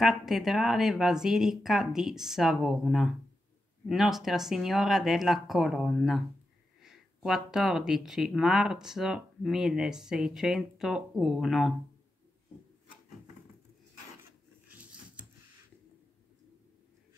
Cattedrale Basilica di Savona, Nostra Signora della Colonna, 14 marzo 1601.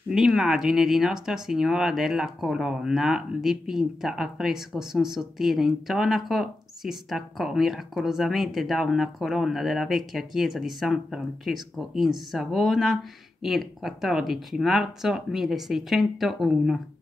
L'immagine di Nostra Signora della Colonna, dipinta a fresco su un sottile intonaco, si staccò miracolosamente da una colonna della vecchia chiesa di San Francesco in Savona il 14 marzo 1601.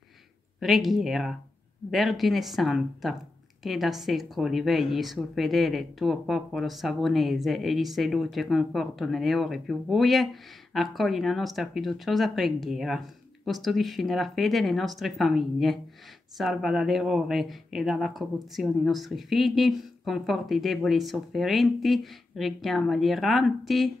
Preghiera. Vergine Santa, che da secoli vegli sul fedele tuo popolo savonese e gli sei luce e conforto nelle ore più buie, accogli la nostra fiduciosa preghiera. Custodisci nella fede le nostre famiglie, salva dall'errore e dalla corruzione i nostri figli, conforta i deboli e i sofferenti, richiama gli erranti,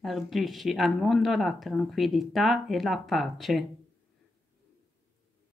argisci al mondo la tranquillità e la pace